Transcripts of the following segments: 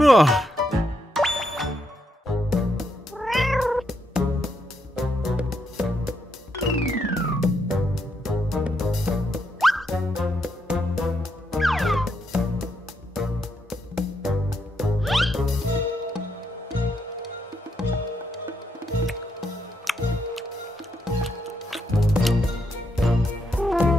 Ah.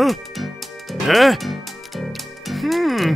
Hä? Hä? Hm.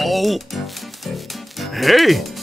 Au! Hey!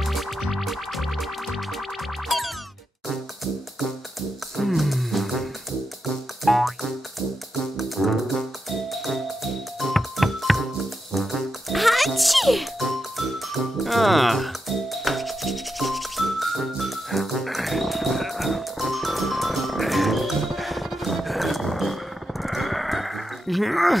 Ah.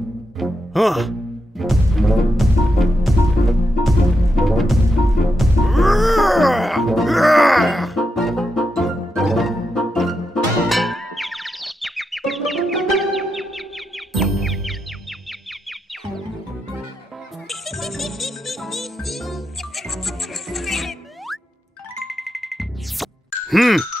Hm.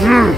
Hm.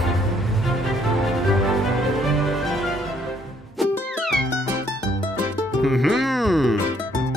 Mhm.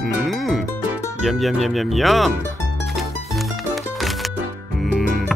Mm. Yum, yum, yum, yum, yum. Mm.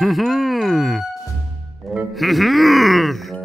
Mhm. Mhm.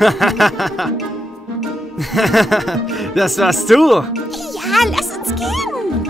Das warst du. Ja, lass uns gehen!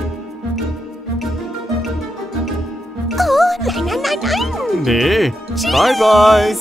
Oh, nein, nein, nein, nein! Nee. Bye, bye.